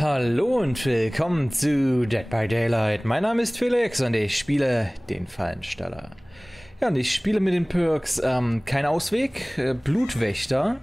Hallo und willkommen zu Dead by Daylight. Mein Name ist Felix und ich spiele den Fallensteller. Ja, und ich spiele mit den Perks ähm, Kein Ausweg, äh, Blutwächter,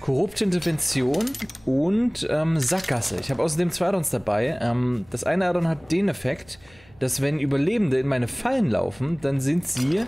Korrupte Intervention und ähm, Sackgasse. Ich habe außerdem zwei Addons dabei. Ähm, das eine Addon hat den Effekt, dass wenn Überlebende in meine Fallen laufen, dann sind sie,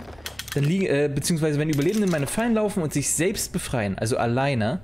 dann liegen, äh, beziehungsweise wenn Überlebende in meine Fallen laufen und sich selbst befreien, also alleine,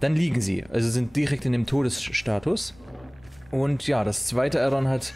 dann liegen sie. Also sind direkt in dem Todesstatus. Und ja, das zweite Addon hat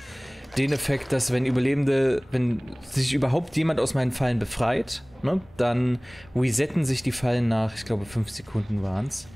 den Effekt, dass wenn Überlebende, wenn sich überhaupt jemand aus meinen Fallen befreit, ne, dann resetten sich die Fallen nach, ich glaube 5 Sekunden waren es.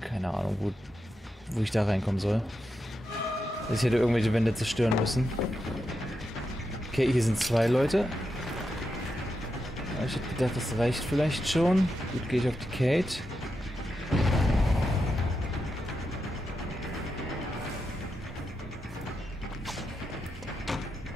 Keine Ahnung, wo, wo ich da reinkommen soll. Ich hätte irgendwelche Wände zerstören müssen. Okay, hier sind zwei Leute. Ich hätte gedacht, das reicht vielleicht schon. Gut, gehe ich auf die Kate.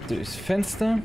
Durchs Fenster.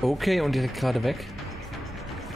Okay, und direkt gerade weg.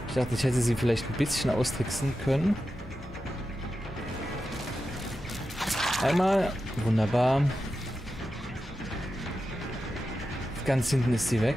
Ich dachte, ich hätte sie vielleicht ein bisschen austricksen können. Einmal. Wunderbar. Ganz hinten ist sie weg.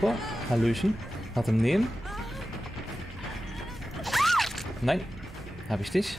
Oh, Hallöchen. Atem nehmen. Nein. Habe ich dich.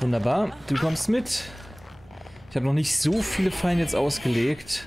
Wunderbar. Du kommst mit. Ich habe noch nicht so viele Fallen jetzt ausgelegt.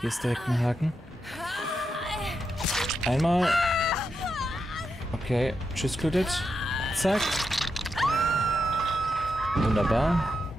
Hier ist direkt ein Haken. Einmal. Okay. Tschüss, Claudette. Zack. Wunderbar.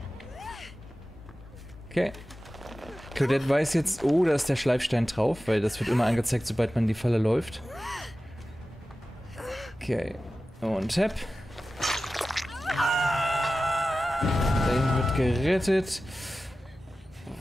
Okay. Claudette weiß jetzt, oh, da ist der Schleifstein drauf, weil das wird immer angezeigt, sobald man in die Falle läuft. Okay. Und Tap. Dahin wird gerettet.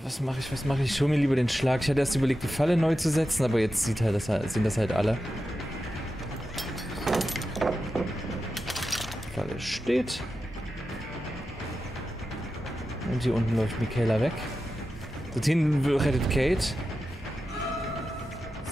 Was mache ich, was mache ich? Ich mir lieber den Schlag. Ich hatte erst überlegt, die Falle neu zu setzen, aber jetzt sieht halt das, sind das halt alle. Falle steht. Und hier unten läuft Michaela weg. Dort hinten rettet Kate.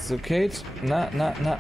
So, Kate. Na, na, na.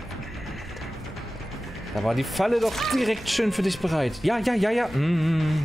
Da war die Falle doch direkt schön für dich bereit. Ja, ja, ja, ja. Mm.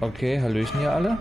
Okay, Hallöchen hier alle.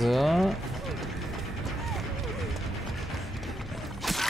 So.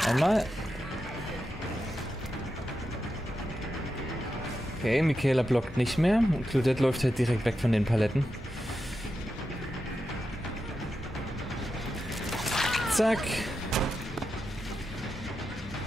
Einmal. Okay, Michaela blockt nicht mehr. Und Claudette läuft halt direkt weg von den Paletten. Zack.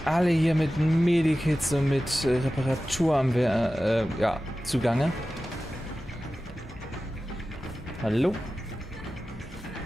Alle hier mit Medikits und mit äh, Reparatur haben wir, äh, ja, zugange. Hallo?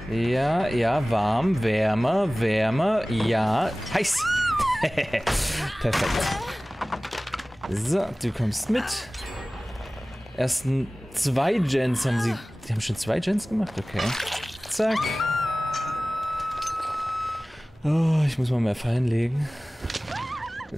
Ja, ja, warm, wärmer, wärmer, ja, heiß. Perfekt. So, du kommst mit. Ersten zwei Gens haben sie... Die haben schon zwei Gens gemacht? Okay. Zack. Oh, ich muss mal mehr Fallen legen.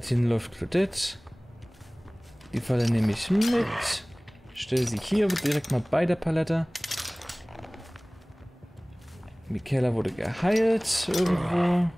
Hinten läuft Claudette. Die Falle nehme ich mit. Stelle sie hier direkt mal bei der Palette. Michaela wurde geheilt irgendwo.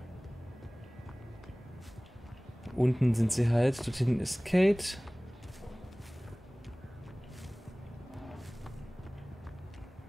Unten sind sie halt. Dort hinten ist Kate.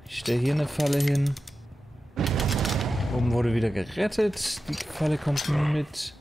Ich stelle hier eine Falle hin. Oben wurde wieder gerettet. Die Falle kommt mit.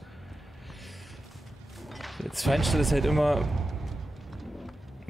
Jetzt Feindstelle ist halt immer...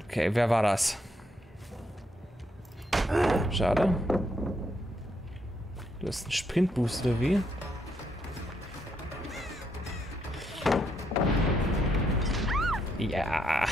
Okay, wer war das? Schade. Du hast einen Sprintboost oder wie? Ja.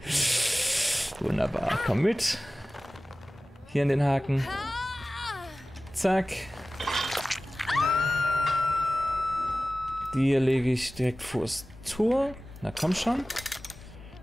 Wunderbar. Komm mit. Hier in den Haken. Zack. Die lege ich direkt vors Tor. Na komm schon.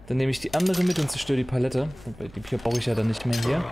Dann nehme ich die andere mit und zerstöre die Palette. Die hier brauche ich ja dann nicht mehr hier.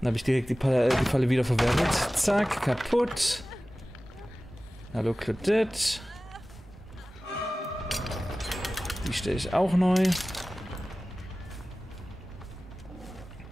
Dann habe ich direkt die, Pal die Falle wieder verwendet. Zack, kaputt. Hallo Claudette. Die stelle ich auch neu.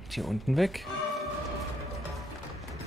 Hier unten weg.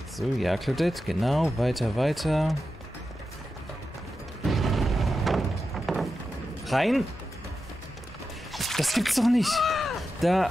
So, ja, Claudette, genau. Weiter, weiter. Rein. Das gibt's doch nicht. Da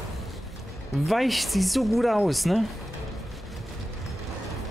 weicht sie so gut aus, ne?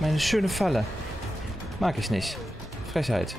Meine schöne Falle. Mag ich nicht. Frechheit.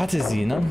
Hatte sie, ne?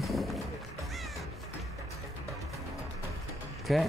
Okay.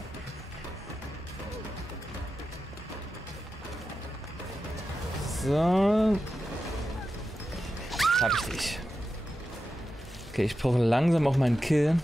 So. Hab ich dich. Okay, ich brauche langsam auch meinen Kill.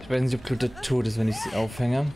Ich weiß nicht, ob Clute tot ist, wenn ich sie aufhänge.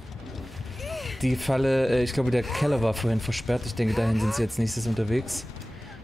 Die Falle, äh, ich glaube, der Keller war vorhin versperrt. Ich denke, dahin sind sie jetzt nächstes unterwegs.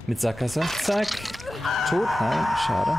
Mit Sackgasse. Zack. Tot? Nein, schade.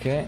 Okay.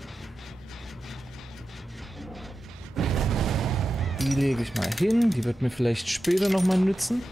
Die lege ich mal hin. Die wird mir vielleicht später nochmal nützen.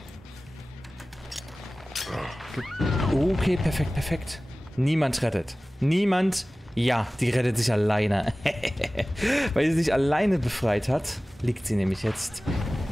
Okay, perfekt, perfekt. Niemand rettet. Niemand. Ja, die rettet sich alleine. Weil sie sich alleine befreit hat, liegt sie nämlich jetzt.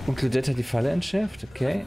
Und Claudette hat die Falle entschärft. Okay.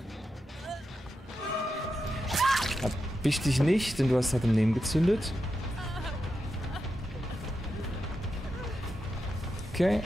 Dich nicht, denn du hast halt im Leben gezündet. Okay.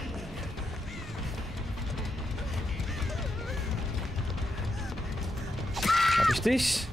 Hab ich dich.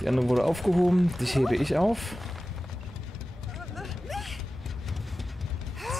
Die andere wurde aufgehoben. Dich hebe ich auf.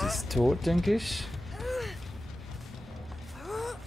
Sie ist tot, denke ich.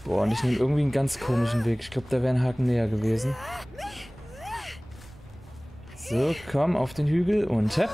Boah, und ich nehme irgendwie einen ganz komischen Weg. Ich glaube, da wäre ein Haken näher gewesen. So, komm auf den Hügel und hepp.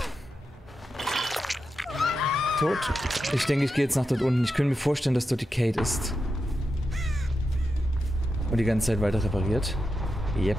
Tot. Ich denke, ich gehe jetzt nach dort unten. Ich könnte mir vorstellen, dass dort die Kate ist. Und die ganze Zeit weiter repariert. Yep.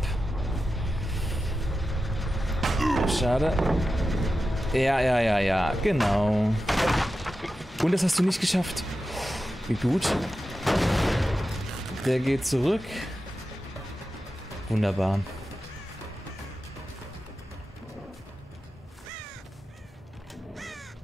Schade. Ja, ja, ja, ja. Genau. Und das hast du nicht geschafft. Wie gut. Der geht zurück. Wunderbar.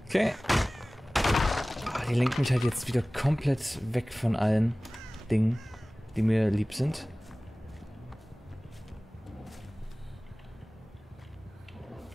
Okay. Die lenkt mich halt jetzt wieder komplett weg von allen Dingen, die mir lieb sind.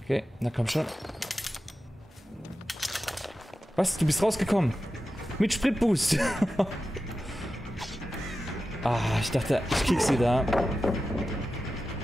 Okay, na komm schon. Was? Du bist rausgekommen? Mit Spritboost. ah, ich dachte, ich krieg sie da.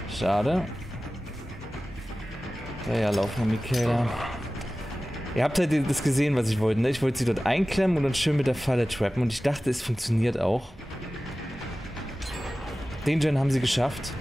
Schade. Ja, ja, lauf mal, Michaela. Ihr habt halt das gesehen, was ich wollte, ne? Ich wollte sie dort einklemmen und dann schön mit der Falle trappen. Und ich dachte, es funktioniert auch. Den Gen haben sie geschafft.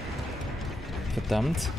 Verdammt.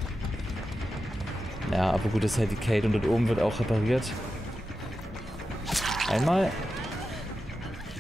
Ja, aber gut, das ist halt die Kate und dort oben wird auch repariert. Einmal.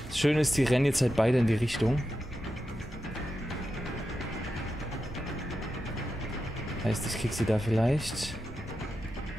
Das Schöne ist, die rennen jetzt halt beide in die Richtung. Heißt, ich krieg sie da vielleicht.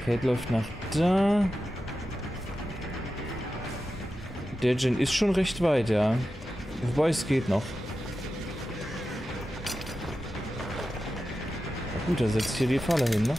Kate läuft nach da. Der Gen ist schon recht weit, ja. Wobei, es geht noch. Na gut, da setzt hier die Falle hin, ne?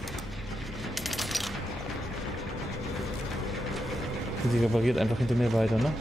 Sie repariert einfach hinter mir weiter, ne?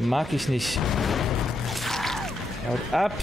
Mag ich nicht. Haut ab.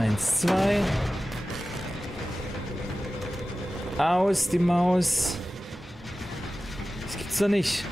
Eins, zwei. Aus, die Maus. Das gibt's doch nicht.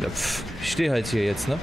Ja, pff, ich stehe halt hier jetzt, ne?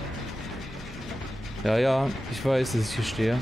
Ja, ja, ich weiß, dass ich hier stehe.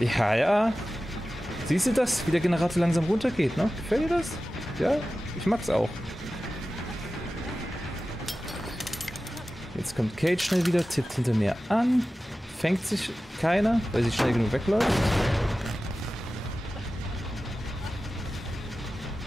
Ja, ja. Siehst du das? Wie der Generator langsam runtergeht, ne? Gefällt dir das? Ja, ich mag's auch. Jetzt kommt Kate schnell wieder, tippt hinter mir an fängt sich keiner, weil sie schnell genug wegläuft.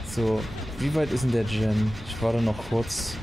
So, wie weit ist denn der Gen? Ich warte noch kurz.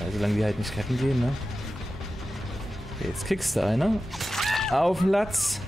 Ja, solange die halt nicht retten gehen, ne? Okay, jetzt kriegst du einer. Auf den Latz!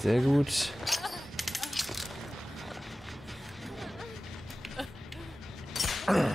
Sehr gut.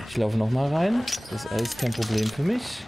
Ich laufe nochmal rein. Das ist alles kein Problem für mich.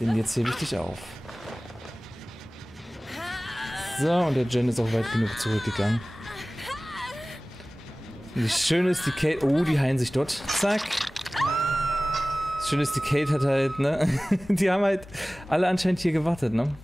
Denn jetzt hebe ich dich auf. So, und der Jen ist auch weit genug zurückgegangen. Und das Schöne ist, die Kate... Oh, die heilen sich dort. Zack. Das Schöne ist, die Kate hat halt, ne? die haben halt alle anscheinend hier gewartet, ne?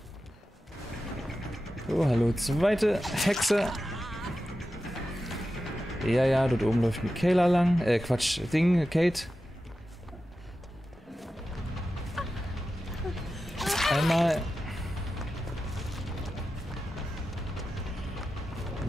Oh, hallo, zweite Hexe. Ja, ja, dort oben läuft Michaela lang. Äh, Quatsch, Ding, Kate. Einmal.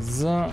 So.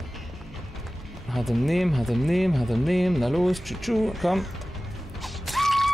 Hat im Nehmen, hat im Nehmen, hat im Nehmen. Na los, tschu, komm.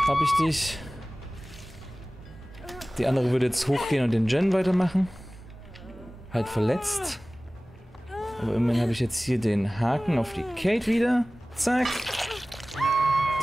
Hab ich dich. Die andere würde jetzt hochgehen und den Gen weitermachen. Halt verletzt. Aber immerhin habe ich jetzt hier den Haken auf die Kate wieder. Zack.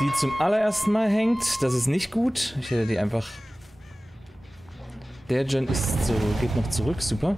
Die zum allerersten Mal hängt. Das ist nicht gut. Ich hätte die einfach... Der Gen ist so, geht noch zurück. Super.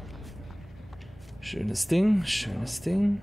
Schönes Ding, schönes Ding.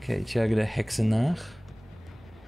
Okay, ich jage der Hexe nach.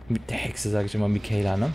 Mit der Hexe sage ich immer Michaela, ne?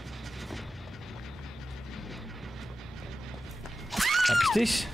Hab ich dich?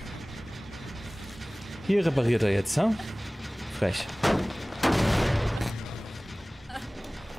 Hier repariert er jetzt, ha? Frech.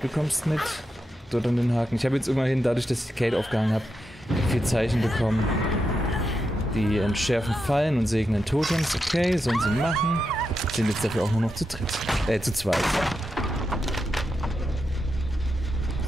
Du kommst mit. Dort an den Haken. Ich habe jetzt immerhin, dadurch, dass ich Kate aufgehangen habe, vier Zeichen bekommen. Die entschärfen Fallen und segnen Totems. Okay, sollen sie machen. Sind jetzt dafür auch nur noch zu dritt. Äh, zu zweit.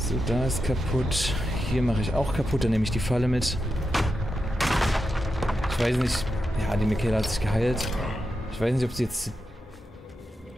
So, da ist kaputt. Hier mache ich auch kaputt. Dann nehme ich die Falle mit. Ich weiß nicht. Ja, die Michaela hat sich geheilt. Weiß nicht, ob sie jetzt...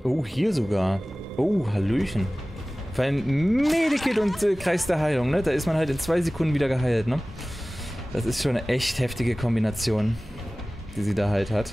Oh, hier sogar. Oh, Hallöchen. Vor allem Medikit und äh, Kreis der Heilung, ne? Da ist man halt in zwei Sekunden wieder geheilt, ne? Das ist schon eine echt heftige Kombination, die sie da halt hat.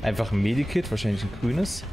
Einfach ein Medikit, wahrscheinlich ein grünes.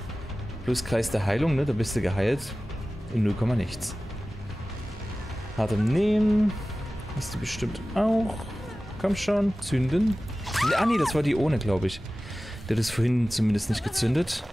Plus Kreis der Heilung, ne? Da bist du geheilt. In 0, nichts. Hartem Nehmen. Hast du bestimmt auch. Komm schon, zünden. Ah nee, das war die ohne, glaube ich. Der hat es vorhin zumindest nicht gezündet.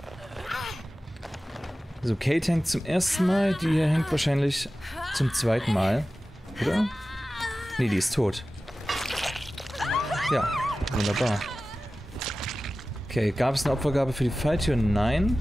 So, Kate hängt zum ersten Mal. Die hier hängt wahrscheinlich zum zweiten Mal. Oder? Nee, die ist tot. Ja, wunderbar. Okay, gab es eine Opfergabe für die Falltür? Nein.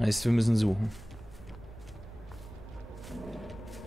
Heißt, wir müssen suchen.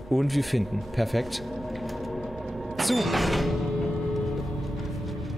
Und wir finden. Perfekt. Zu!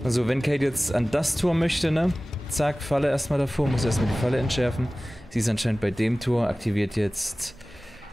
Also wenn Kate jetzt an das Tor möchte, ne? Zack, Falle erstmal davor, muss erstmal die Falle entschärfen. Sie ist anscheinend bei dem Tor, aktiviert jetzt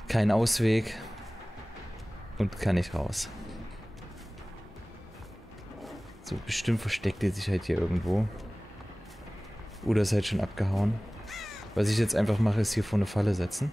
keinen Ausweg und kann nicht raus. So, bestimmt versteckt er sich halt hier irgendwo. Oder ist halt schon abgehauen. Was ich jetzt einfach mache, ist hier vor eine Falle setzen.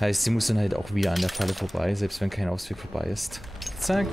Heißt, sie muss dann halt auch wieder an der Falle vorbei, selbst wenn kein Ausweg vorbei ist. Zack.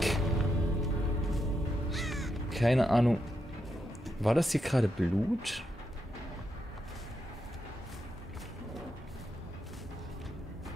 Keine Ahnung. War das hier gerade Blut?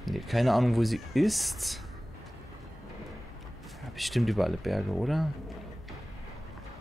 Nee, keine Ahnung, wo sie ist. Ja, bestimmt über alle Berge, oder?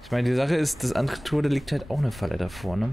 Ich meine, die Sache ist, das andere Tor, da liegt halt auch eine Falle davor, ne?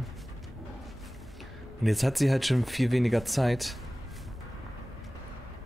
Und jetzt hat sie halt schon viel weniger Zeit.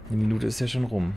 Eine Minute ist ja schon rum.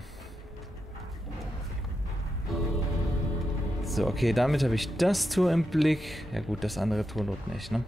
So, okay, damit habe ich das Tor im Blick. Ja gut, das andere Tor dort nicht, ne?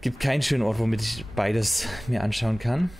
Gibt keinen schönen Ort, womit ich beides mir anschauen kann.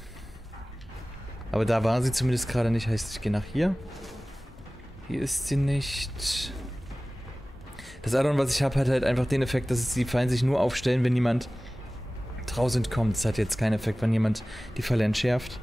Aber da war sie zumindest gerade nicht, heißt ich gehe nach hier. Hier ist sie nicht. Das Addon, was ich habe, hat halt einfach den Effekt, dass die Fallen sich nur aufstellen, wenn jemand draußen kommt. Das hat jetzt keinen Effekt, wenn jemand die Falle entschärft.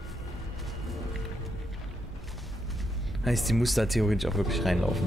Heißt, sie muss da theoretisch auch wirklich reinlaufen.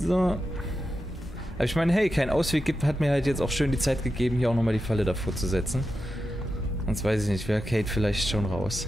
So. Aber ich meine, hey, kein Ausweg gibt, hat mir halt jetzt auch schön die Zeit gegeben, hier auch nochmal die Falle davor zu setzen. Sonst weiß ich nicht, wäre Kate vielleicht schon raus.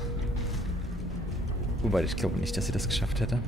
Wobei, ich glaube nicht, dass sie das geschafft hätte.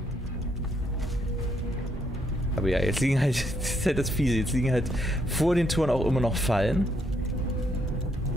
Aber ja, jetzt liegen halt, das ist halt das Fiese, jetzt liegen halt vor den Toren auch immer noch Fallen.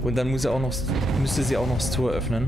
Und dann muss er auch noch, müsste sie auch noch das Tor öffnen.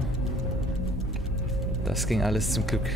Das ging alles zum Glück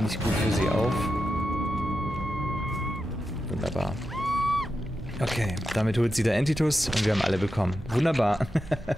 nicht gut für sie auf. Wunderbar. Okay, damit holt sie der Entitus und wir haben alle bekommen. Wunderbar.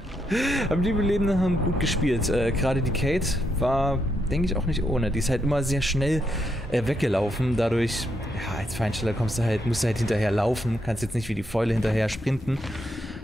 Aber die Überlebenden haben gut gespielt. Äh, Gerade die Kate war, denke ich, auch nicht ohne. Die ist halt immer sehr schnell äh, weggelaufen. Dadurch, ja, als Feinsteller kommst du halt, musst du halt hinterher laufen. Kannst jetzt nicht wie die Fäule hinterher sprinten.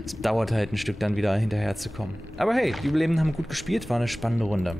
Es dauert halt ein Stück dann wieder hinterher zu kommen. Aber hey, die Überlebenden haben gut gespielt. War eine spannende Runde.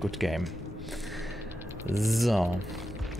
Good game. So.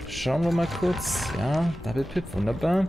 Schauen wir mal kurz. Ja, Double Pip, wunderbar.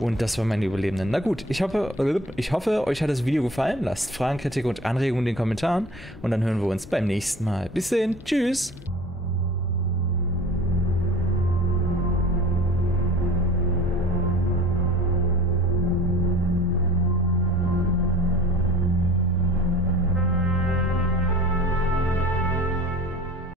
Und das waren meine Überlebenden. Na gut, ich hoffe, ich hoffe, euch hat das Video gefallen. Lasst Fragen, Kritik und Anregungen in den Kommentaren. Und dann hören wir uns beim nächsten Mal. Bis dann. Tschüss.